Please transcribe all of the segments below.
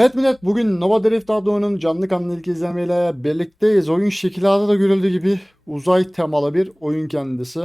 Evet millet bugün Nova Drift adlı canlı kanlı ilk izlemeyle birlikteyiz. Oyun şekillerde de görüldüğü gibi uzay temalı bir oyun kendisi.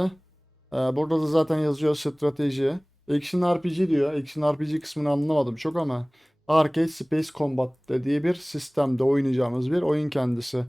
Ee, burada da zaten yazıyor strateji. Action RPG diyor. Action RPG kısmını anlamadım çok ama Arcade Space Combat dediği bir sistemde oynayacağımız bir oyun kendisi.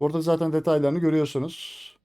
Burada zaten detaylarını görüyorsunuz.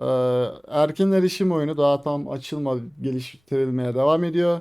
Ee, erken erişim oyunu daha tam açılmadı, geliştirilmeye devam ediyor.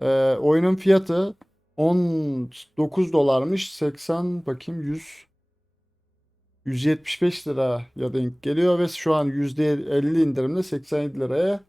Ee, oyunun fiyatı 19 dolarmış. 80 bakayım 100 175 lira ya denk geliyor ve şu an %50 indirimle 87 liraya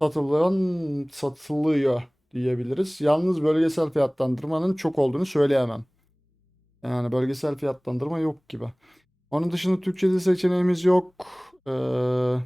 satılan satılıyor diyebiliriz. Yalnız bölgesel fiyatlandırmanın çok olduğunu söyleyemem. Yani bölgesel fiyatlandırma yok gibi. Onun dışında Türkçe dil seçeneğimiz yok. Ee,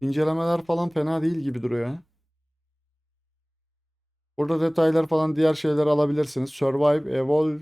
incelemeler falan fena değil gibi duruyor. Burada detaylar falan diğer şeyler alabilirsiniz. Survive, Evolve,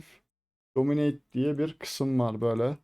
Dominate diye bir kısım var böyle.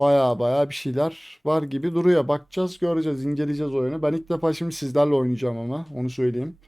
Baya baya bir şeyler var gibi duruyor. Bakacağız, göreceğiz, inceleyeceğiz oyunu. Ben ilk defa şimdi sizlerle oynayacağım ama onu söyleyeyim.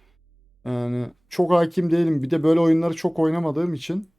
Yani çok hakim değilim. Bir de böyle oyunları çok oynamadığım için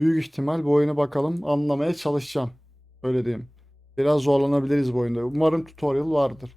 büyük ihtimal bu oyunu bakalım anlamaya çalışacağım. Öyle diyeyim. Biraz zorlanabiliriz bu oyunda. Umarım tutorial vardır.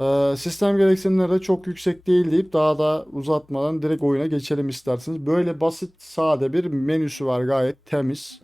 Ee, sistem gereksinimleri de çok yüksek değil deyip daha da uzatmadan direkt oyuna geçelim isterseniz. Böyle basit, sade bir menüsü var gayet temiz.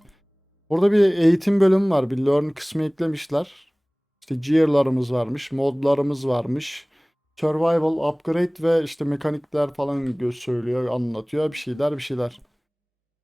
Burada bir eğitim bölümü var. Bir learn kısmı eklemişler. İşte gear'larımız varmış, modlarımız varmış. Survival, upgrade ve işte mekanikler falan söylüyor, anlatıyor. Bir şeyler, bir şeyler.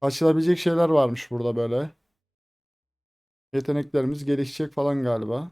Açılabilecek şeyler varmış burada böyle. Yeteneklerimiz gelişecek falan galiba.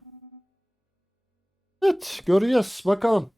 Evet, göreceğiz. Bakalım.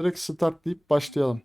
Direkt start deyip başlayalım.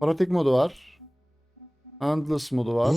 Pratik modu var. Endless modu var.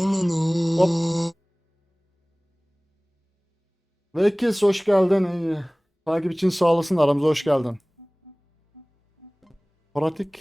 Hop. Vekis hoş geldin. İyi. Takip için sağ olasın. Aramıza hoş geldin. Pratik.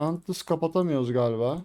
Endless kapatamıyoruz galiba.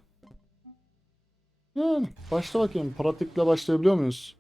Yani başla bakayım. Pratikle başlayabiliyor muyuz?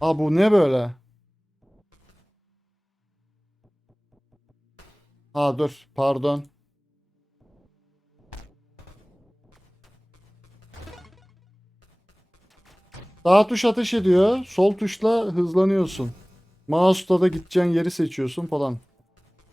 Aa bu ne böyle? Ha dur pardon. Sağ tuş ateş ediyor. Sol tuşla hızlanıyorsun. Mouse'da da gideceğin yeri seçiyorsun falan.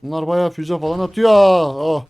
Bunlar bayağı füze falan atıyor. Aa, Oh,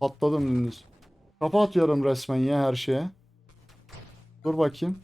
patladım dümdüz. Kafa atıyorum resmen ya her şeye. Dur bakayım.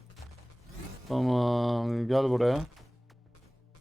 Tamam gel buraya.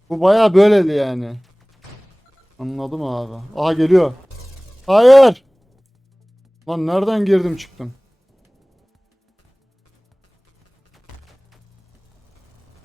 Bu bayağı böyleli yani. Anladım abi. Aha geliyor. Hayır. Lan nereden girdim çıktım?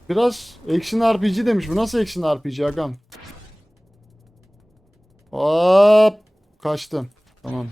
Biraz action RPG demiş. Bu nasıl action RPG agam? Hop. Kaçtım. Tamam.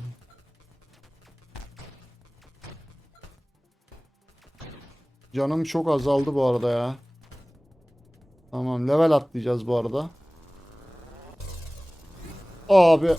Canım çok azaldı bu arada ya. Tamam level atlayacağız bu arada. Abi.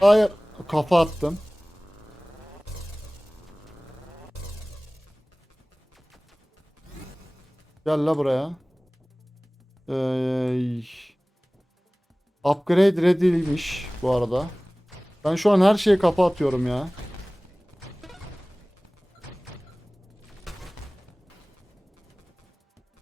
Hayır. Kafa attım. Gel la buraya. Ee, upgrade ready'ymiş bu arada. Ben şu an her şeye kafa atıyorum ya.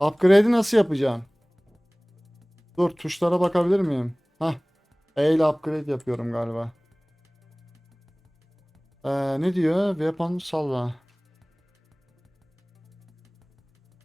Upgrade'i nasıl yapacağım? Dur tuşlara bakabilir miyim? Hah. E ile upgrade yapıyorum galiba. Ee, ne diyor? Weapon salva.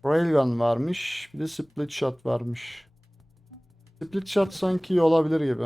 Railgun varmış. Bir de split shot varmış. Split shot sanki iyi olabilir gibi.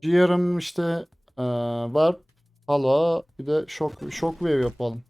Gear'ım işte ee, var. Halo. Bir de shock, shockwave yapalım.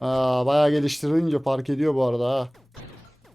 Aa, bayağı geliştirince fark ediyor bu arada ha.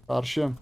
Karşım.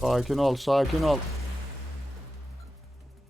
Sakin ol, sakin ol.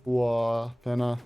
Vaa, fena.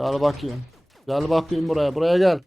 Gel bakayım. Gel bakayım buraya, buraya gel.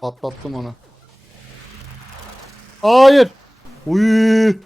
Patlattım onu. Hayır. Uy.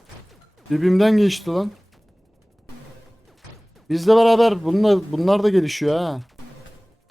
Dibimden geçti lan. Bizle beraber bunlar bunlar da gelişiyor ha.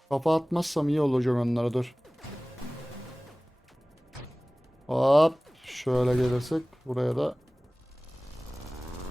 Kafa atmazsam iyi olacak onlara dur. Hop. Şöyle gelirsek buraya da.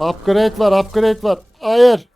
Upgrade var, upgrade var. Hayır.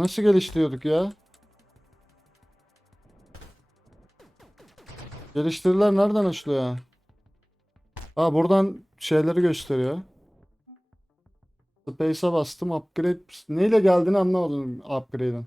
Nasıl geliştiriyorduk ya? Geliştiriler nereden açılıyor? Ha buradan şeyleri gösteriyor. Space'a bastım. Upgrade neyle geldiğini anlamadım upgrade'in.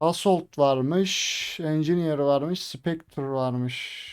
Assault varmış. Engineer varmış. Spectre varmış.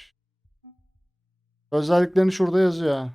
Özelliklerini şurada yazıyor.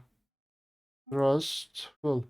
Trust. Full.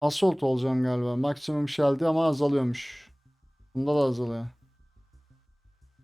Assault olacağım galiba. Maksimum shell'di ama azalıyormuş. Bunda da azalıyor.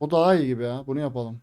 Bu daha iyi gibi ya. Bunu yapalım.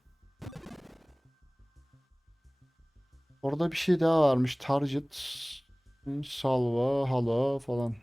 Orada bir şey daha varmış. Target, salva, hala falan.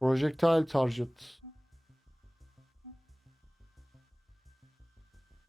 Projectile target.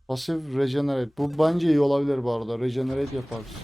Pasif regenerate. Bu bence iyi olabilir bu arada. Regenerate yaparız.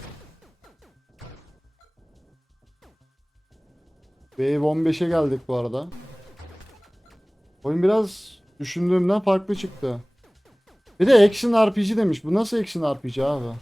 Wave 15'e geldik bu arada. Oyun biraz düşündüğümden farklı çıktı. Bir de Action RPG demiş. Bu nasıl Action RPG abi?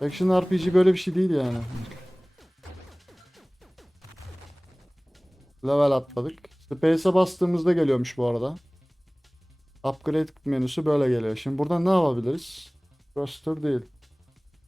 Action RPG böyle bir şey değil yani. Level atladık. Space'e bastığımızda geliyormuş bu arada. Upgrade menüsü böyle geliyor. Şimdi buradan ne yapabiliriz? Roster değil.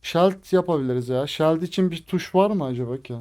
Sheld yapabiliriz ya. Sheld için bir tuş var mı acaba ki?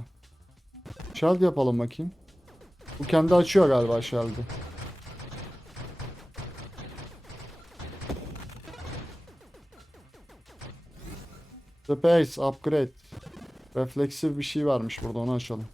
Sheld yapalım bakayım. Bu kendi açıyor galiba Sheld'i. Space upgrade. Refleksif bir şey varmış burada onu açalım.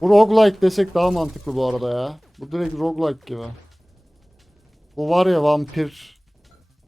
Bu roguelike desek daha mantıklı bu arada ya. Bu direkt roguelike gibi. Bu var ya vampir.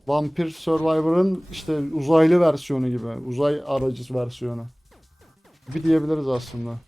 Vampir Survivor'ın işte uzaylı versiyonu gibi. Uzay aracı versiyonu. Bir diyebiliriz aslında.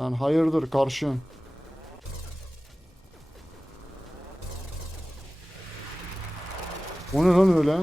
Yani hayırdır karşıyım. O ne lan öyle?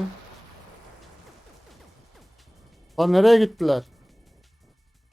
Lan nereye gittiler?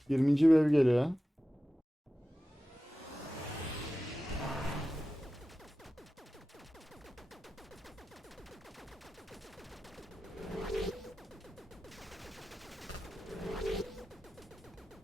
20. wave geliyor.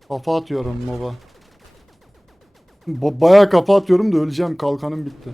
Kafa atıyorum baba. Ba bayağı kafa atıyorum da öleceğim. Kalkanım bitti.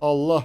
Allah.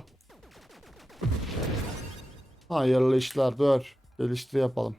Hayırlı işler dur. Geliştir yapalım.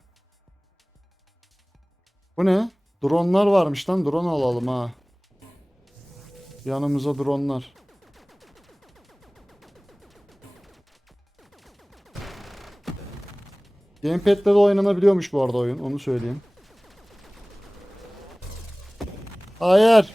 Bu ne? Dronlar varmış lan. Drone alalım ha. Yanımıza dronlar. Gamepad'de de oynanabiliyormuş bu arada oyun. Onu söyleyeyim. Hayır.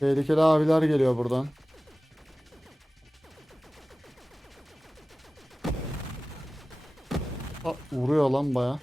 Tehlikeli abiler geliyor buradan. Aa, vuruyor lan baya.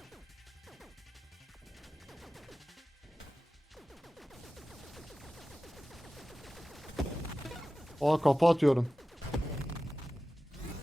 Aa kafa atıyorum.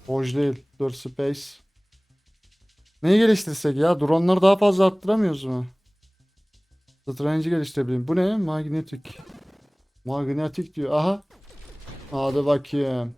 Hoş değil. Dur space. Neyi geliştirsek ya? Dronları daha fazla arttıramıyoruz mu? Strange'i geliştirebilirim. Bu ne? Magnetik. Magnetik diyor. Aha. Hadi bakayım.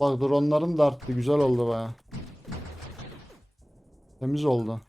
Bak dronlarım da arttı. Güzel oldu baya. Temiz oldu.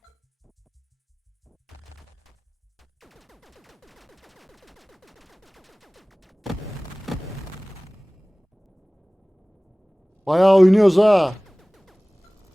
Bayağı oynuyoruz ha.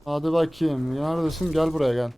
Hadi bakayım. Neredesin? Gel buraya gel.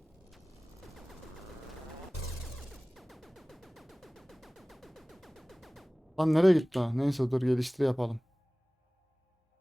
Lan nereye gitti o? Neyse dur geliştir yapalım.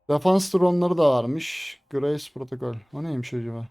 Defans dronları da varmış. Grace protokol. O neymiş acaba?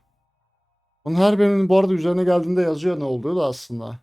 Bunun her birinin bu arada üzerine geldiğinde yazıyor ne olduğu da aslında.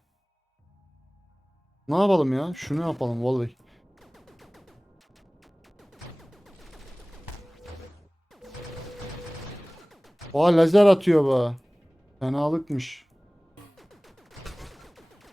Ne yapalım ya? Şunu yapalım vallahi. Aa lazer atıyor bu. Fenalıkmış.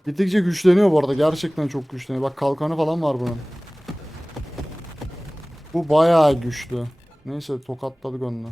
Gittikçe güçleniyor bu arada. Gerçekten çok güçleniyor. Bak kalkanı falan var bunun. Bu bayağı güçlü. Neyse tokatladık onu.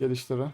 Geliştire.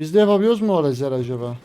Biz de yapabiliyoruz mu o lazer acaba?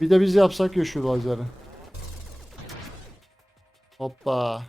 Bir de biz yapsak ya şu lazeri. Hoppa.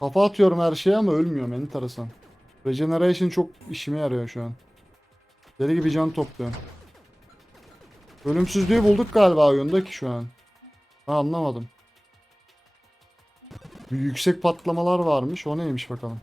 Kafa atıyorum her şeye ama ölmüyorum enteresan. Regeneration çok işime yarıyor şu an. Deli gibi can topluyorum. Ölümsüzlüğü bulduk galiba oyunda ki şu an. Ha anlamadım. Yüksek patlamalar varmış. O neymiş bakalım.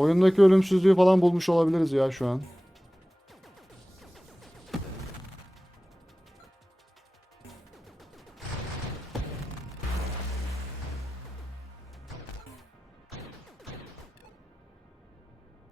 Oyundaki ölümsüzlüğü falan bulmuş olabiliriz ya şu an.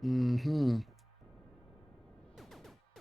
Mhm.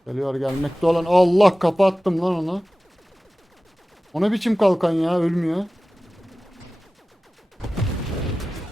Geliyor gelmekte olan. Allah kapattım lan onu. Ona biçim kalkan ya ölmüyor.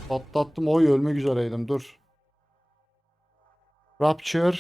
Patlattım. Oy ölmek üzereydim. Dur. Rapture.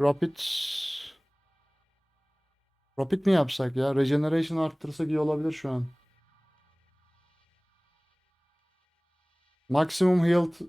Rapid. Rapid mi yapsak ya? Regeneration arttırırsak iyi olabilir şu an. Maximum health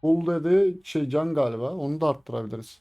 Full dedi şey can galiba. Onu da arttırabiliriz.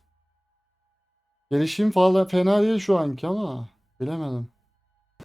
Gelişim falan fena değil şu anki ama bilemedim.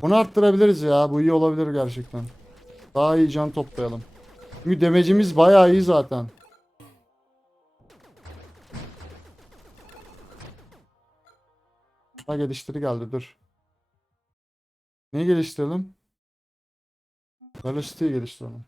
Bunu arttırabiliriz ya. Bu iyi olabilir gerçekten. Daha iyi can toplayalım. Çünkü demecimiz bayağı iyi zaten. Ha geliştiri geldi dur. Neyi geliştirelim? Velocity'yi geliştirelim.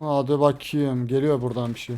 Hadi bakayım. Geliyor buradan bir şey.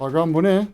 Bakalım bu ne?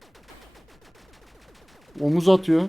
Omuz atıyor.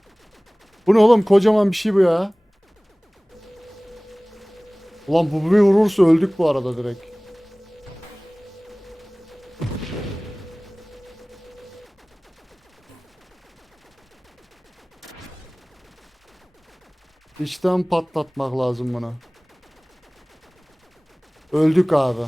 bu ne oğlum? Kocaman bir şey bu ya. Ulan bu bir vurursa öldük bu arada direkt. İçten patlatmak lazım bunu. Öldük abi.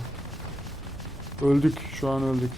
Öldük. Şu an öldük.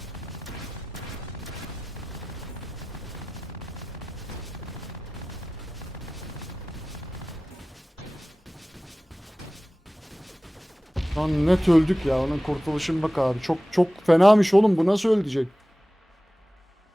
Lan net öldük ya. Onun kurtuluşun bak abi. Çok çok fenamış oğlum. Bu nasıl ölecek?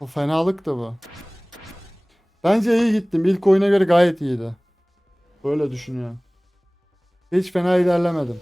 O fenalık da bu. Bence iyi gittim. İlk oyuna göre gayet iyiydi. Böyle düşünüyorum. Hiç fena ilerlemedim.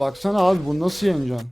Baksana abi bunu nasıl yeneceksin?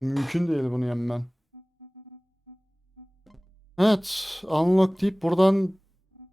Mümkün değil bunu yenmen. Evet. Unlock deyip buradan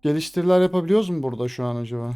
geliştiriler yapabiliyoruz mu burada şu an acaba?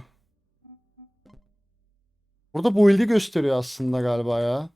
Burada build'i gösteriyor aslında galiba ya.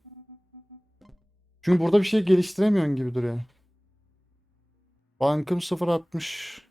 Çünkü burada bir şey geliştiremiyorsun gibi duruyor. Bankım 0.60.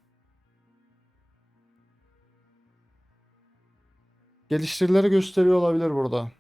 Geliştirileri gösteriyor olabilir burada.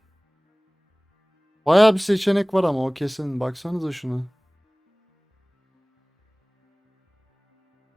Bayağı bir seçenek var ama o kesin. Baksanıza şunu.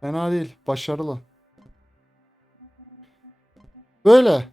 Fena değil. Başarılı. Böyle.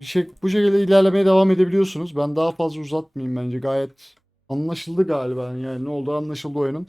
Şey, bu şekilde ilerlemeye devam edebiliyorsunuz. Ben daha fazla uzatmayayım bence. Gayet anlaşıldı galiba. Yani ne oldu anlaşıldı oyunun.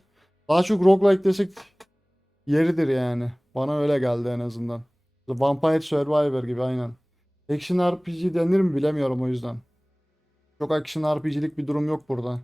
Daha çok roguelike desek yeridir yani. Bana öyle geldi en azından. Vampire Survivor gibi aynen. Action RPG denir mi bilemiyorum o yüzden. Çok action RPG'lik bir durum yok burada.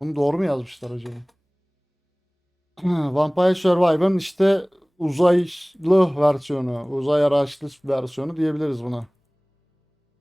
Bunu doğru mu yazmışlar acaba? Vampire Survivor'ın işte uzaylı versiyonu, uzay araçlı versiyonu diyebiliriz buna.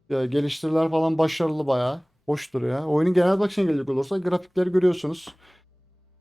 Ya, geliştiriler falan başarılı bayağı. Hoş duruyor. Oyunun genel bakışına gelecek olursa grafikleri görüyorsunuz.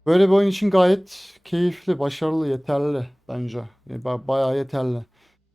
Böyle bir oyun için gayet keyifli, başarılı, yeterli bence. Yani ba- bayağı yeterli.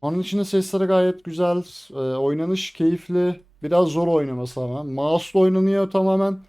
Onun için de sesleri gayet güzel. e, oynanış keyifli. Biraz zor oynaması ama. Mouse'la oynanıyor tamamen.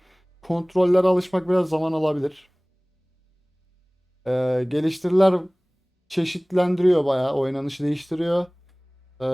Kontrollere alışmak biraz zaman alabilir. E, geliştiriler çeşitlendiriyor bayağı. Oynanışı değiştiriyor. E,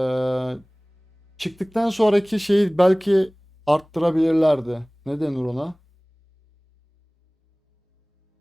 çıktıktan sonraki şeyi belki arttırabilirlerdi. Ne denir ona?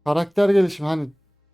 Karakter gelişimi hani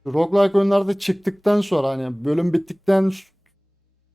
roguelike oyunlarda çıktıktan sonra hani bölüm bittikten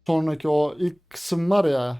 sonraki o ilk kısım var ya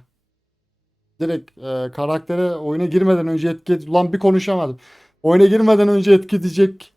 direkt e, karaktere oyuna girmeden önce etki et- Ulan bir konuşamadım. Oyuna girmeden önce etki edecek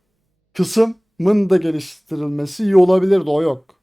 kısmın da geliştirilmesi iyi olabilirdi. O yok.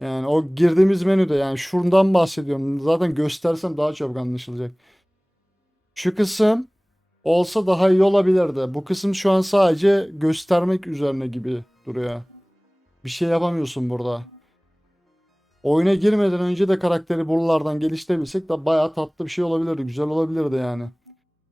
Yani o girdiğimiz menüde yani şundan bahsediyorum. Zaten göstersem daha çabuk anlaşılacak. Şu kısım olsa daha iyi olabilirdi. Bu kısım şu an sadece göstermek üzerine gibi duruyor. Bir şey yapamıyorsun burada. Oyuna girmeden önce de karakteri buralardan geliştirebilsek de bayağı tatlı bir şey olabilirdi. Güzel olabilirdi yani.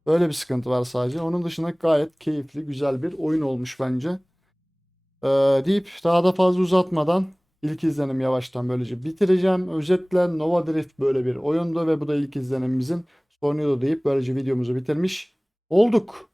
Öyle bir sıkıntı var sadece. Onun dışında gayet keyifli, güzel bir oyun olmuş bence. Ee, deyip daha da fazla uzatmadan ilk izlenim yavaştan böylece bitireceğim. Özetle Nova Drift böyle bir oyundu ve bu da ilk izlenimimizin sonuydu deyip böylece videomuzu bitirmiş olduk.